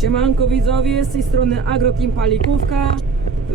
Siemanko widzowie, z tej strony AgroTeam Palikówka.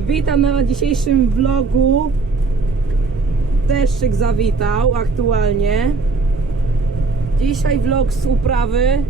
Witam na dzisiejszym vlogu. Deszczyk zawitał aktualnie. Dzisiaj vlog z uprawy.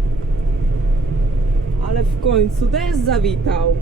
Ale w końcu deszcz zawitał.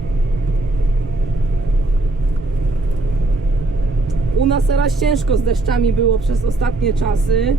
U nas teraz ciężko z deszczami było przez ostatnie czasy.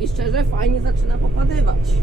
I szczerze fajnie zaczyna popadywać.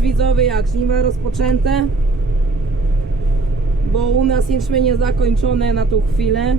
Was widzowie jak? Żniwa rozpoczęte? Bo u nas jęczmienie zakończone na tą chwilę.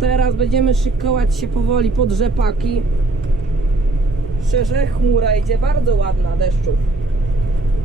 Teraz będziemy szykować się powoli pod rzepaki. Szczerze chmura idzie bardzo ładna deszczu.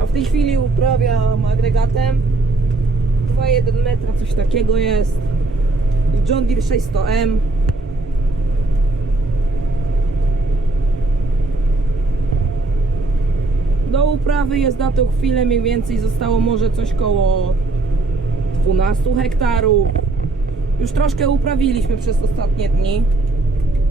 A w tej chwili uprawiam agregatem 2,1 metra, coś takiego jest. John Deere 600M. Do uprawy jest na tą chwilę mniej więcej zostało może coś koło 12 hektarów. Już troszkę uprawiliśmy przez ostatnie dni.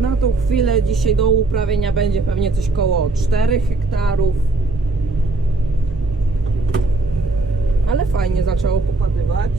Na tą chwilę dzisiaj do uprawienia będzie pewnie coś koło 4 hektarów. Ale fajnie zaczęło popadywać.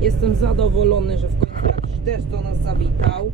Jestem zadowolony, że w końcu jakiś deszcz do nas zawitał.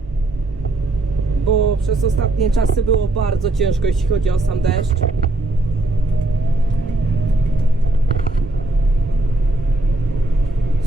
Bo przez ostatnie czasy było bardzo ciężko, jeśli chodzi o sam deszcz.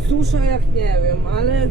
Susza jak nie wiem, ale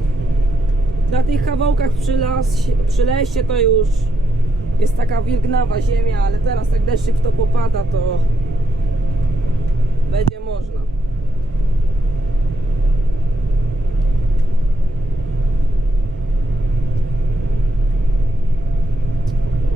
na tych kawałkach przy, las, przy lesie to już jest taka wilgnawa ziemia, ale teraz jak deszczyk w to popada, to będzie można.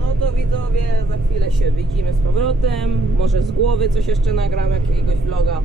No to widzowie, za chwilę się widzimy z powrotem. Może z głowy coś jeszcze nagram, jakiegoś vloga.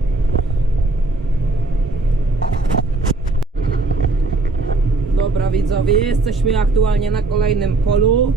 Dobra widzowie, jesteśmy aktualnie na kolejnym polu.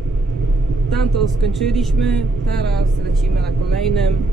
Tamto skończyliśmy, teraz lecimy na kolejnym.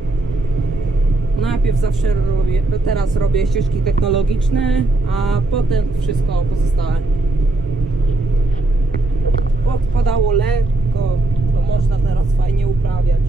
Najpierw zawsze robię, teraz robię ścieżki technologiczne, a potem wszystko pozostałe. Podpadało teraz fajnie uprawiać.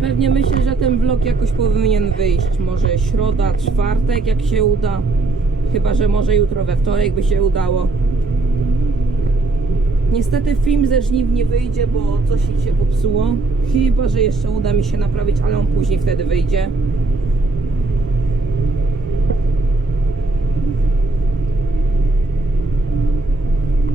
Pewnie myślę, że ten vlog jakoś powinien wyjść. Może środa, czwartek, jak się uda. Chyba, że może jutro we wtorek by się udało. Niestety film ze żniw nie wyjdzie, bo coś się popsuło. Chyba, że jeszcze uda mi się naprawić, ale on później wtedy wyjdzie.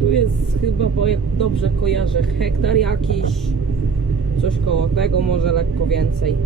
Tu jest chyba, dobrze kojarzę, hektar jakiś. Coś koło tego, może lekko więcej.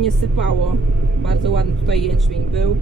Fajnie sypało. Bardzo ładny tutaj jęczmień był.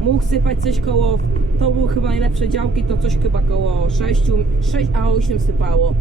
Mógł sypać coś koło. To były chyba najlepsze działki, to coś chyba koło 6, 6 a 8 sypało.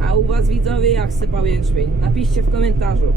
A u was widzowie jak sypał jęczmień? Napiszcie w komentarzu.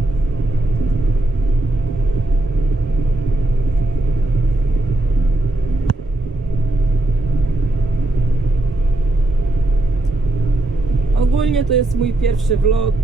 To jest mój pierwszy vlog.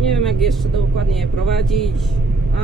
Nie wiem jak jeszcze dokładnie je prowadzić,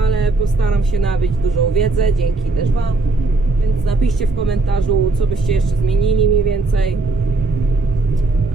ale postaram się nabyć dużą wiedzę, dzięki też Wam. Więc napiszcie w komentarzu, co byście jeszcze zmienili mniej więcej.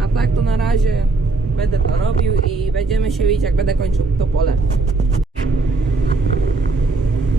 A tak to na razie będę to robił i będziemy się widzieć jak będę kończył to pole.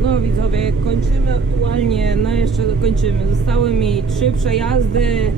No widzowie, kończymy aktualnie, no jeszcze kończymy. Zostały mi trzy przejazdy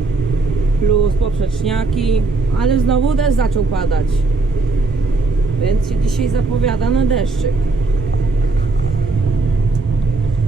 plus poprzeczniaki, ale znowu deszcz zaczął padać. Więc się dzisiaj zapowiada na deszczyk.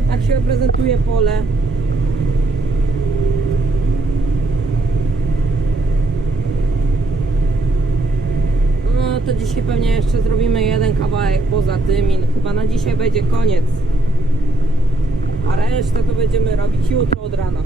Tak się prezentuje pole. No to dzisiaj pewnie jeszcze zrobimy jeden kawałek poza tym i chyba na dzisiaj będzie koniec. A resztę to będziemy robić jutro od rana.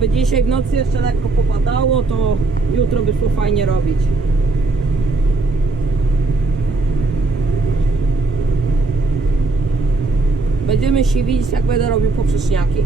Jakby dzisiaj w nocy jeszcze lekko popadało, to jutro by szło fajnie robić. Będziemy się widzieć jak będę robił poprzeczniaki.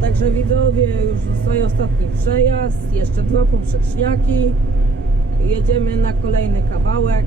Także widzowie, już zostaje ostatni przejazd, jeszcze dwa poprzeczniaki. Jedziemy na kolejny kawałek.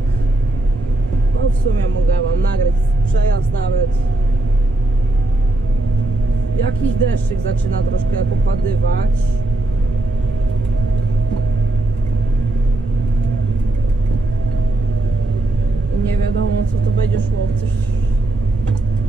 No w sumie mogę wam nagrać przejazd nawet. Jakiś deszczyk zaczyna troszkę popadywać. Nie wiadomo co to będzie szło. Coś...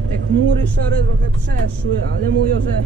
Te chmury szare trochę przeszły, ale mówią, że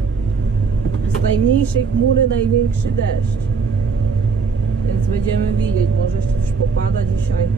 z najmniejszej chmury największy deszcz. Więc będziemy widzieć, może jeszcze coś popada dzisiaj.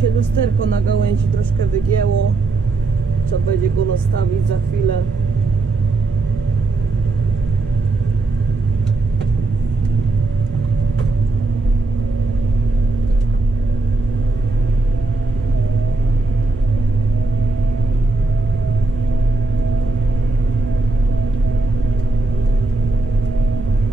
Się lusterko na gałęzi troszkę wygięło. Trzeba będzie go nastawić za chwilę.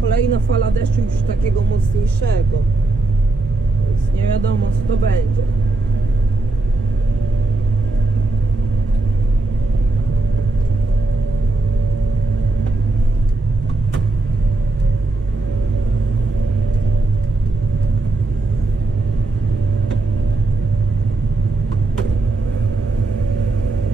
Kolejna fala deszczu już takiego mocniejszego. Więc nie wiadomo co to będzie.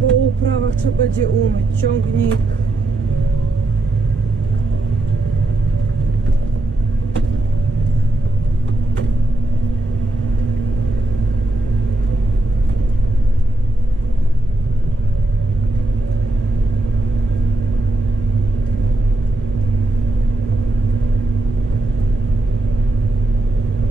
Po uprawach trzeba będzie umyć ciągnik.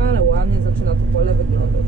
Ale ładnie zaczyna to pole wyglądać.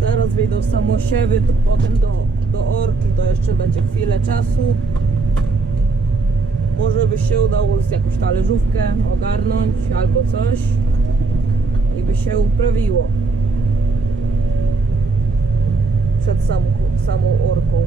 Teraz wyjdą samosiewy, to potem do, do orki to jeszcze będzie chwilę czasu. Może by się udało z jakąś talerzówkę ogarnąć albo coś i by się uprawiło przed samą, samą orką.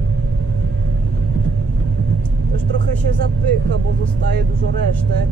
Też trochę się zapycha, bo zostaje dużo resztek.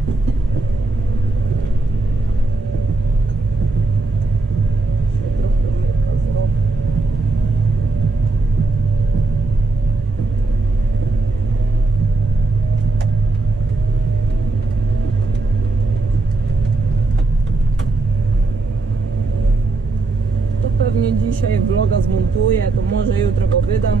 Dzisiaj vloga zmontuję, to może jutro go wydam.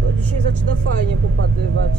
To dzisiaj zaczyna fajnie popadywać.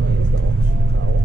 No i znowu przykało.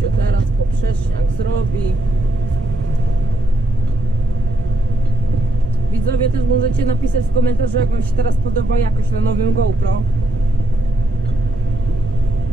się teraz poprzeczniak zrobi. Widzowie też możecie napisać w komentarzu, jak Wam się teraz podoba jakość na nowym GoPro.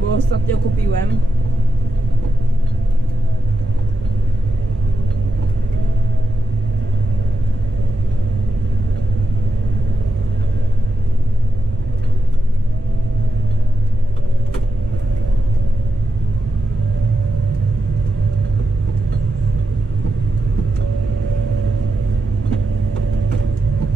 Bo ostatnio kupiłem.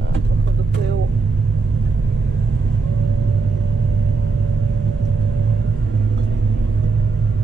A, trochę do tyłu.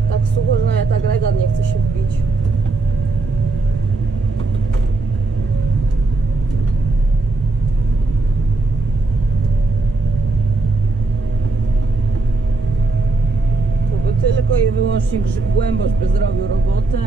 Tak sucho, że nawet agregat nie chce się wbić. To by tylko grzyb głębosz zrobił robotę.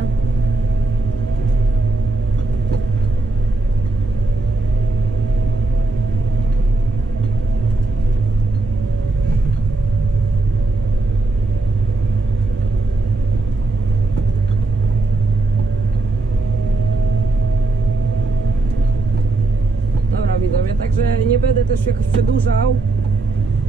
Dobra widzowie, także nie będę też jakoś przedłużał.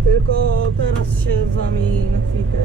Tylko teraz się z wami na chwilkę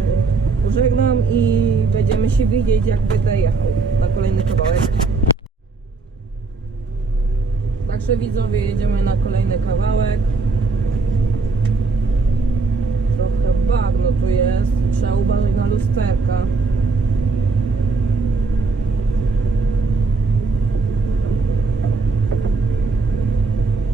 pożegnam i będziemy się widzieć jak będę jechał na kolejny kawałek. Także widzowie jedziemy na kolejny kawałek. Trochę bagno tu jest, trzeba uważać na lusterka.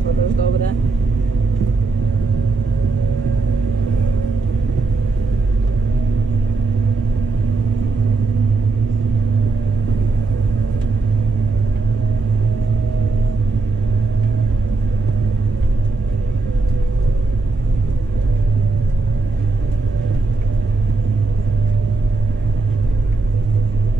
O, światło też dobre.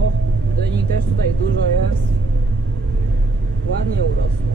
O, dyni też tutaj dużo jest. Ładnie urosło.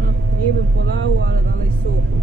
No, niby polało, ale dalej sucho.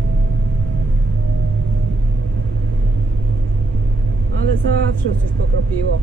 Ale zawsze coś pokropiło.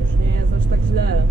Już nie jest aż tak źle.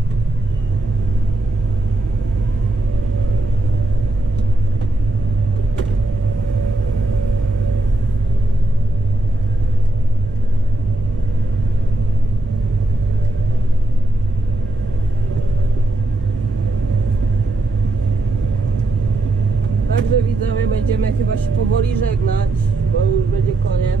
Także widzowie, będziemy chyba się powoli żegnać, bo już będzie koniec.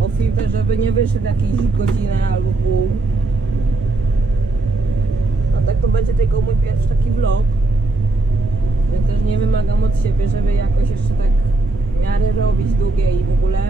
O też, żeby nie wyszedł jakieś godzinę albo pół. A tak to będzie tylko mój pierwszy taki vlog. Ja też nie wymagam od siebie, żeby jakoś jeszcze tak w robić długie i w ogóle.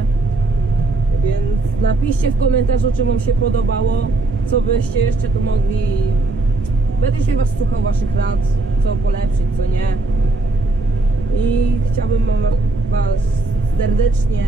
Więc napiszcie w komentarzu, czy wam się podobało, co byście jeszcze tu mogli. Będę się was słuchał waszych rad, co polepszyć, co nie. Chciałbym was serdecznie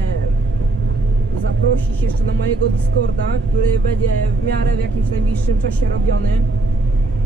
zaprosić jeszcze na mojego Discorda, który będzie w miarę w jakimś najbliższym czasie robiony.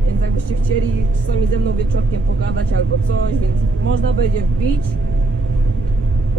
Więc jakbyście chcieli czasami ze mną wieczorkiem pogadać albo coś, więc można będzie wbić.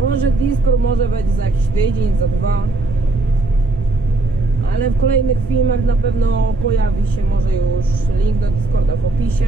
Może Discord może będzie za jakiś tydzień, za dwa. Ale w kolejnych filmach na pewno pojawi się może już link do Discorda w opisie.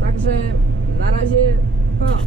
Także na razie pa!